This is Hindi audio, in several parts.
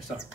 स्टार्ट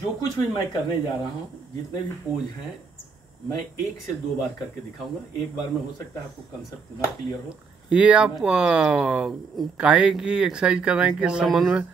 जो कुछ भी मैं करने जा रहा हूँ जितने भी पोज हैं मैं एक से दो बार करके दिखाऊँगा। एक बार में हो सकता है आपको कंसेप्ट पूरा क्लियर हो। ये आप आ, काहे की एक्सरसाइज कर रहे हैं? किस संबंध में?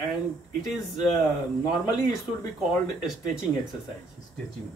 And it is uh, normally it should be called stretching exercise. Stretching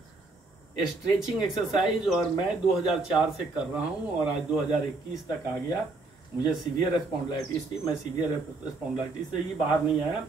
stretching exercise और मैं 2004 से कर रहा हूँ और आज 2021 तक आ गया। मुझे सीवियर स्पॉन्डलाइटिस थी मैं सीवियर स्पॉन्डलाइटिस से ही बाहर नहीं आया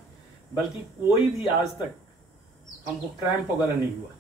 बल्कि कोई भी आज तक हमको क्रैम्प वगैरह नहीं हुआ।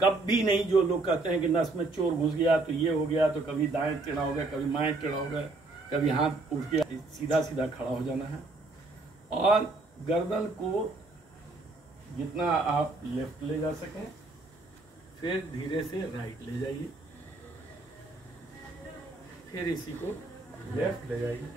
कभी नहीं जो लोग कहते हैं कि नस में चोर घुस गया तो ये हो गया तो कभी दाएँ टेढ़ा हो गया कभी माएँ टेढ़ा हो गया कभी हाथ उठ गया सीधा सीधा खड़ा हो जाना है। और गर्दन को जितना आप लेफ़्ट ले जा सकें फिर धीरे से राइट ले जाइए। फिर इसी को लेफ़्ट ले जाइए।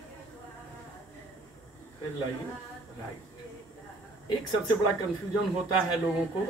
फिर लाइए। राइट। एक सबसे बड़ा कंफ्यूजन होता है लोगों को,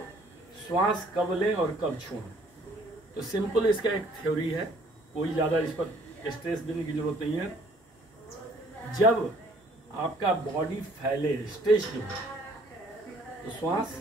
श्वास कब लें और कब छोड़ें तो सिंपल इसका एक थ्योरी है। कोई ज़्यादा इस पर स्ट्रेस देने की ज़रूरत नहीं है। जब आपका बॉडी फैले स्ट्रेच हो तो श्वास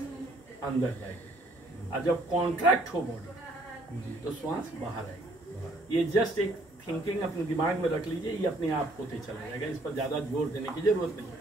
अंदर जाएगी और जब कॉन्ट्रैक्ट हो बॉडी तो श्वास बाहर आएगी। ये जस्ट एक थिंकिंग अपने दिमाग में रख लीजिए, ये अपने आप होते चला जाएगा। इस पर ज़्यादा ज़ोर देने की ज़रूरत नहीं है।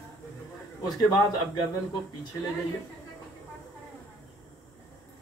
उसके बाद अब गर्दन को पीछे ले जाइए।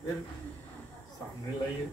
फिर सामने लाइए।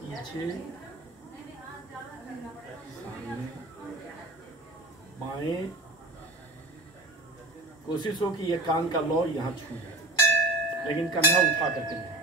पीछे। सामने। बाएँ। कोशिश हो कि ये कान का लौ यहाँ छू जाए। लेकिन कंधा उठा करके नहीं।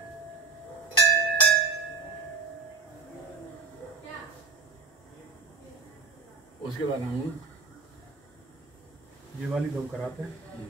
उसके बाद हम ये वाली दम कराते हैं।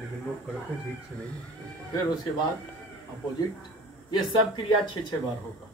लेकिन लोग करते ठीक से नहीं। फिर उसके बाद अपोजिट ये सब क्रिया छः छः बार होगा।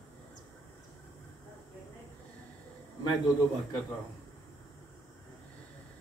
मैं दो दो बार कर रहा हूँ।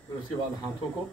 फिर उसके बाद हाथों को।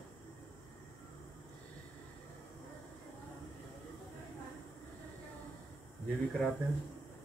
ये भी कराते हैं।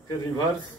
फिर रिवर्स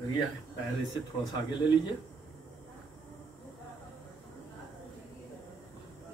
फिर ये पैर से थोड़ा सा आगे ले लीजिए।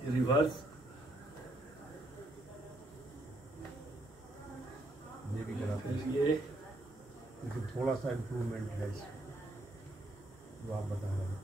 रिवर्स। ये भी कराते फिर हैं ये लेकिन थोड़ा सा इम्प्रूवमेंट है इसमें जो आप बता रहे हैं।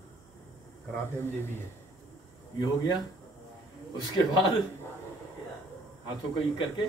कराते हम ये भी है। ये हो गया। उसके बाद हाथों को ये करके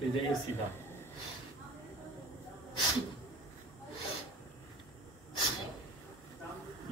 ले जाइए सीधा।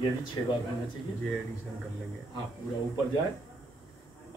ये भी छह बार होना चाहिए। ये एडिशन कर लेंगे। हाँ पूरा ऊपर जाए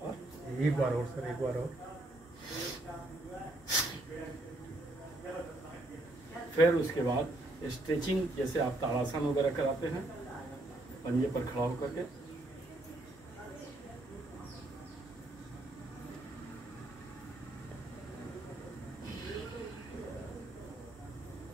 और एक बार और सर एक बार और। फिर उसके बाद स्ट्रेचिंग जैसे आप ताड़ासन वगैरह कराते हैं पंजे पर खड़ा होकर के।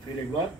फिर एक बार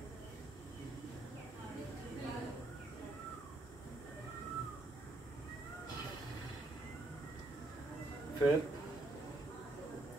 फिर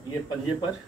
ये पंजे पर।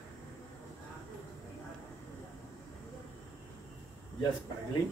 Just paddling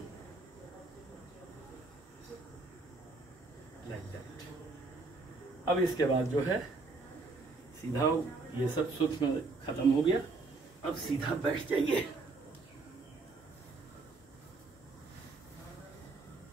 like that. अब इसके बाद जो है सीधा ये सब सूक्ष्म खत्म हो गया। अब सीधा बैठ जाइए।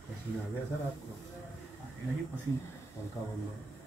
पसीना आ गया सर आपको? यही पसीना। पंखा बंद है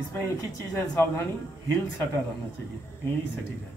इसमें एक ही चीज़ है सावधानी हिल सटा रहना चाहिए एड़ी सटी रहे।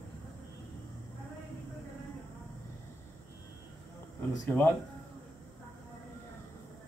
फिर उसके बाद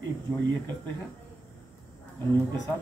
एक जो ये करते हैं अंगियों के साथ।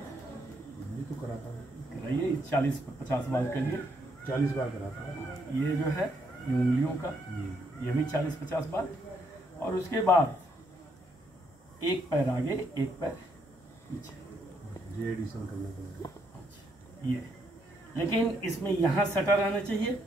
ये तो कराता हूँ। कराइए चालीस पचास बार करिए। चालीस बार कराता हूँ। ये जो है ये उंगलियों का ये भी चालीस पचास बार। और उसके बाद एक पैर आगे एक पैर पीछे। ये एडिशन करने के लिए ये। लेकिन इसमें यहाँ सटर आना चाहिए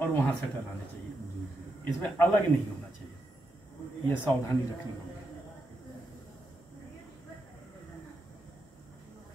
और वहाँ सटर आना चाहिए। इसमें अलग नहीं होना चाहिए। ये सावधानी रखनी होगी।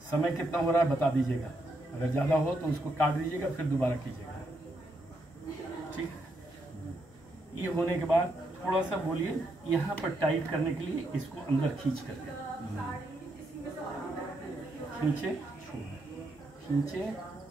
समय कितना हो रहा है बता दीजिएगा। अगर ज़्यादा हो तो उसको काट दीजिएगा फिर दोबारा कीजिएगा। ठीक है? ये होने के बाद थोड़ा सा बोलिए यहाँ पर टाइट करने के लिए इसको अंदर खींच करके खींचे। छोड़ खींचे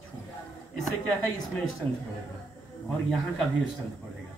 छोड़ इससे क्या है? इसमें स्ट्रेंथ बढ़ेगा और यहाँ का भी स्ट्रेंथ बढ़ेगा।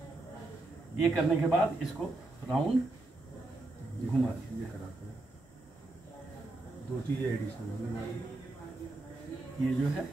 ये करने के बाद इसको राउंड घुमा हैं दो चीज़ें एडिशनल ये जो है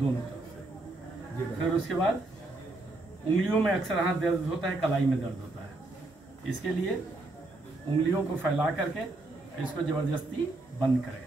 दोनों तरफ़ से। फिर उसके बाद उंगलियों में अक्सर हाथ दर्द होता है कलाई में दर्द होता है। इसके लिए उंगलियों को फैला करके इसको ज़बरदस्ती बंद करें।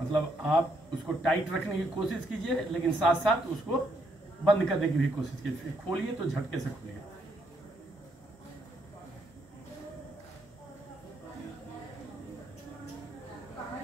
मतलब आप उसको टाइट रखने की कोशिश कीजिए, लेकिन साथ साथ उसको बंद करने की भी कोशिश कीजिए। खोलिए तो झटके से खोलिए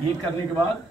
ये करने के बाद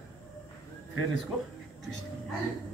फिर इसको ट्विस्ट कीजिए।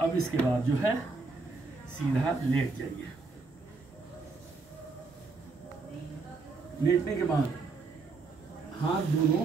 अब इसके बाद जो है, सीधा लेट जाइए। लेटने के बाद हाथ दोनों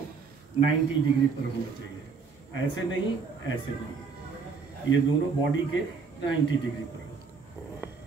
90 डिग्री पर होना चाहिए। ऐसे नहीं ऐसे नहीं। ये दोनों बॉडी के 90 डिग्री पर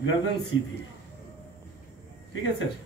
गर्दन सीधी। ठीक है, सर?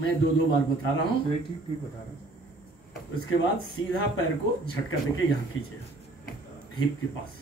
मैं दो दो बार बता रहा हूँ। ठीक ठीक बता रहे हैं। उसके बाद सीधा पैर को झटका देके यहाँ खींचे। हिप के पास।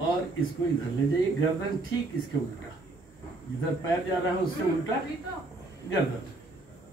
और इसको इधर ले जाइए। गर्दन ठीक इसके उल्टा। जिधर पैर जा रहा है उससे उल्टा गर्दन।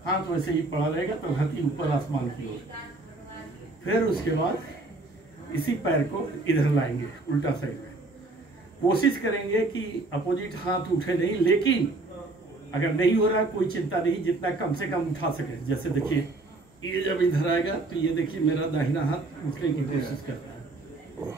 हाथ वैसे ही पड़ा रहेगा तो हाथी ऊपर आसमान की ओर। फिर उसके बाद इसी पैर को इधर लाएँगे उल्टा साइड में। कोशिश करेंगे कि अपोजिट हाथ उठे नहीं लेकिन अगर नहीं हो रहा, कोई चिंता नहीं, जितना कम से कम उठा सके। जैसे देखिए, ये जब इधर आएगा तो ये देखिए, मेरा दाहिना हाथ उठने की कोशिश करता है।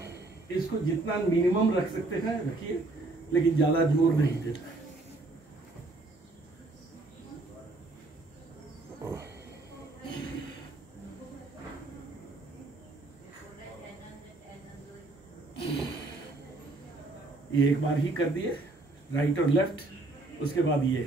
इसको जितना मिनिमम रख सकते हैं, रखिए, लेकिन ज़्यादा ज़ोर नहीं देता ये एक बार ही कर दिए राइट और लेफ़्ट उसके बाद ये।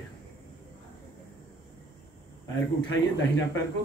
पैर को उठाइए दाहिना पैर को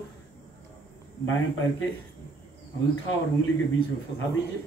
बाएँ पैर के अंगूठा और उंगली के बीच में फंसा दीजिए।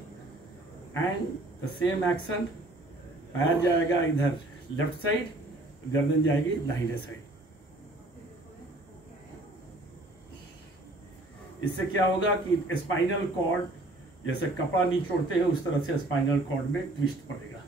एंड द सेम एक्शन पैर जाएगा इधर लेफ़्ट साइड गर्दन जाएगी दाहिने साइड इससे क्या होगा कि स्पाइनल कॉर्ड जैसे कपड़ा निचोड़ते हैं उस तरह से स्पाइनल कॉर्ड में ट्विस्ट पड़ेगा।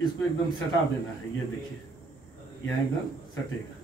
इसको एकदम सटा देना है ये देखिए। यहाँ एकदम सटेगा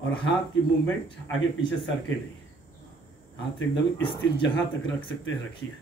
और हाथ की मूवमेंट आगे पीछे सरके नहीं। हाथ एकदम स्थिर जहाँ तक रख सकते हैं रखिए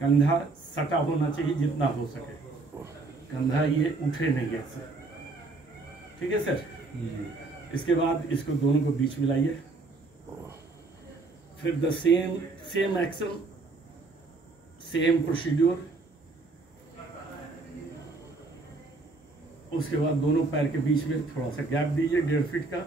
कंधा सटा होना चाहिए जितना हो सके। कंधा ये उठे नहीं ऐसे ठीक है सर इसके बाद इसको दोनों को बीच मिलाइए फिर the same same action same procedure उसके बाद दोनों पैर के बीच में थोड़ा सा गैप दीजिए, डेढ़ फीट का।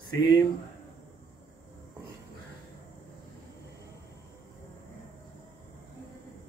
सेम।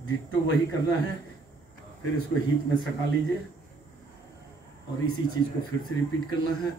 डिट्टो वही करना है, फिर इसको हीप में सटा लीजिए। और इसी चीज़ को फिर से रिपीट करना है।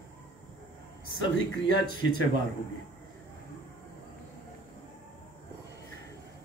सभी क्रिया छह छह बार होगी।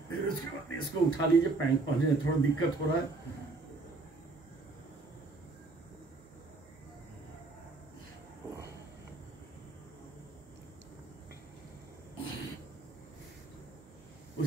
फिर उसके बाद इसको उठा लीजिए, पैंट पहनने थोड़ा दिक्कत हो रहा है।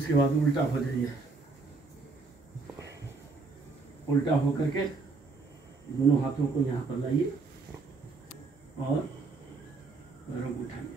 उसके बाद उल्टा हो जाइए। उल्टा होकर के दोनों हाथों को यहाँ पर लाइए और पैरों को उठाइए।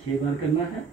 छह बार करना है।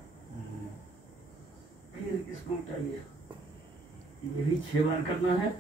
फिर इसको उठाइए। ये भी छह बार करना है।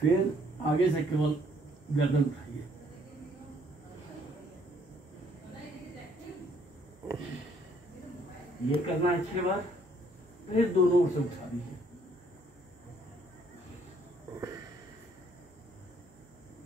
फिर आगे से केवल गर्दन उठाइए। ये करना है छह बार, फिर दोनों ओर से उठा दीजिए।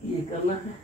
ये करना है,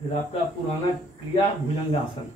फिर आपका पुराना क्रिया भुजंगासन।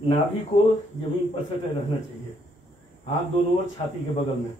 नाभि को ज़मीन पर सटे रहना चाहिए। हाथ दोनों ओर छाती के बगल में।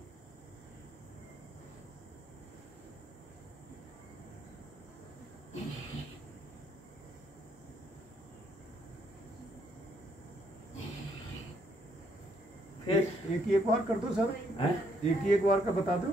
फिर? एक ही एक बार कर दो सर हैं? एक ही एक बार का बता दो।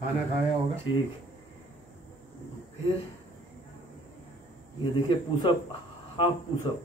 खाना खाया होगा। ठीक। फिर? ये देखिए पुशअप हाफ़ पुशअप।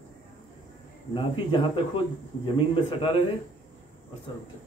नाभि जहाँ तक हो ज़मीन में सटा रहे और सर उठे।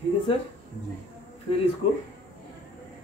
ठीक है सर? जी। फिर इसको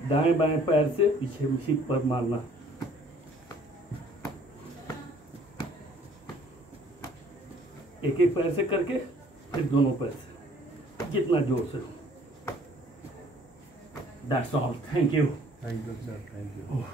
दाएँ बाएँ पैर से पीछे पीछे पर मारना। एक एक पैर से करके फिर दोनों पैर से। जितना ज़ोर से हो। That's all thank you thank you sir thank you